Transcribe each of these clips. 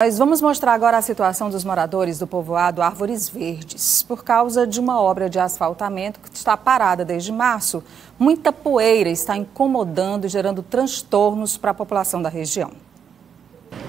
Nós vamos mostrar agora a situação dos moradores do povoado Árvores Verdes. Por causa de uma obra de asfaltamento que está parada desde março, muita poeira está incomodando e gerando transtornos para a população da região.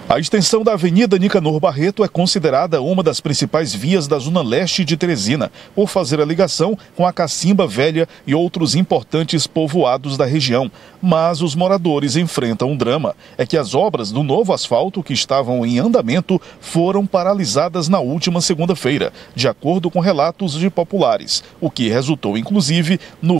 A extensão da Avenida Nicanor Barreto é considerada uma das principais vias da zona leste de Teresina, por fazer a ligação com a Cacimba Velha e outros importantes povoados da região. Mas os moradores enfrentam um drama. É que as obras do novo asfalto que estavam em andamento foram paralisadas na última segunda-feira, de acordo com relatos de populares, o que resultou inclusive no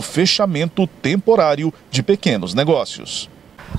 fechamento temporário de pequenos negócios.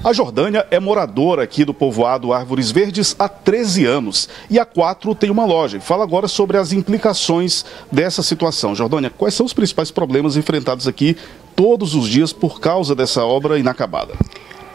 A Jordânia é moradora aqui do povoado Árvores Verdes há 13 anos e há quatro tem uma loja. Fala agora sobre as implicações dessa situação. Jordânia, quais são os principais problemas enfrentados aqui todos os dias por causa dessa obra inacabada?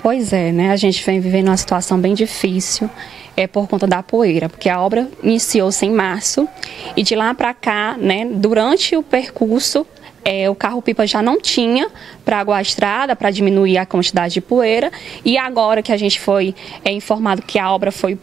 Pois é, né? A gente vem vivendo uma situação bem difícil é por conta da poeira, porque a obra iniciou-se em março e de lá para cá, né, durante o percurso, é, o carro-pipa já não tinha para aguar a estrada, para diminuir a quantidade de poeira. E agora que a gente foi é, informado que a obra foi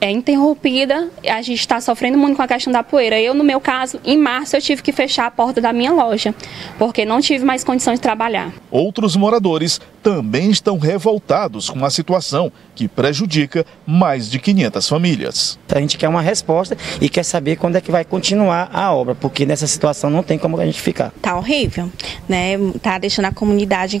é interrompida, a gente está sofrendo muito com a questão da poeira. Eu, no meu caso, em março, eu tive que fechar a porta da minha loja, porque não tive mais condições de trabalhar. Outros moradores também estão revoltados com a situação que prejudica mais de 500 famílias. A gente quer uma resposta e quer saber quando é que vai continuar a obra, porque nessa situação não tem como a gente ficar. Tá horrível, né? Tá deixando a comunidade em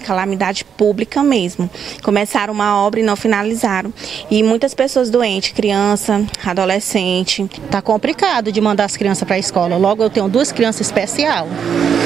calamidade pública mesmo. Começaram uma obra e não finalizaram. E muitas pessoas doentes, criança, adolescente. Tá complicado de mandar as crianças para a escola. Logo eu tenho duas crianças especial.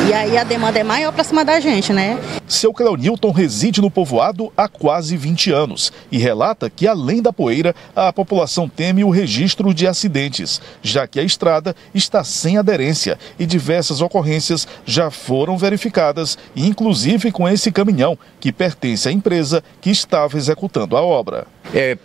E aí a demanda é maior para cima da gente, né? Seu Cleonilton reside no povoado há quase 20 anos e relata que, além da poeira, a população teme o registro de acidentes, já que a estrada está sem aderência e diversas ocorrências já foram verificadas, inclusive com esse caminhão que pertence à empresa que estava executando a obra. É,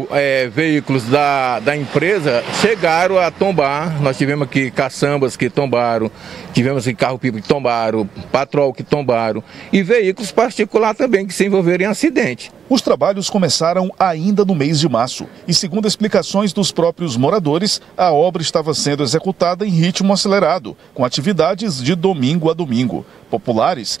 é, veículos da, da empresa chegaram a tombar. Nós tivemos aqui caçambas que tombaram, tivemos aqui carro-pipa que tombaram, patrol que tombaram e veículos particulares também que se envolveram em acidente. Os trabalhos começaram ainda no mês de março e, segundo explicações dos próprios moradores, a obra estava sendo executada em ritmo acelerado, com atividades de domingo a domingo. Populares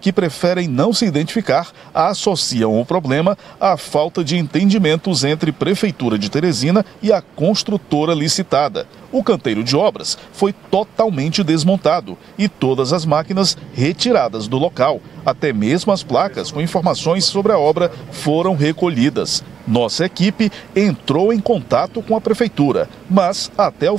que preferem não se identificar associam o problema à falta de entendimentos entre Prefeitura de Teresina e a construtora licitada. O canteiro de obras foi totalmente desmontado e todas as máquinas retiradas do local. Até mesmo as placas com informações sobre a obra foram recolhidas. Nossa equipe entrou em contato com a prefeitura, mas até o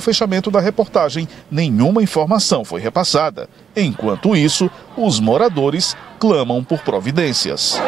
fechamento da reportagem, nenhuma informação foi repassada. Enquanto isso, os moradores clamam por providências.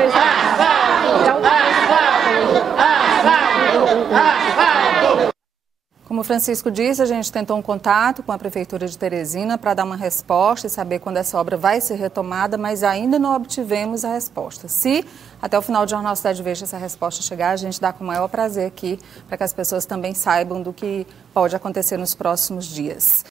Como o Francisco disse, a gente tentou um contato com a Prefeitura de Teresina para dar uma resposta e saber quando essa obra vai ser retomada, mas ainda não obtivemos a resposta. Se até o final do Jornal Cidade Verde essa resposta chegar, a gente dá com o maior prazer aqui para que as pessoas também saibam do que pode acontecer nos próximos dias.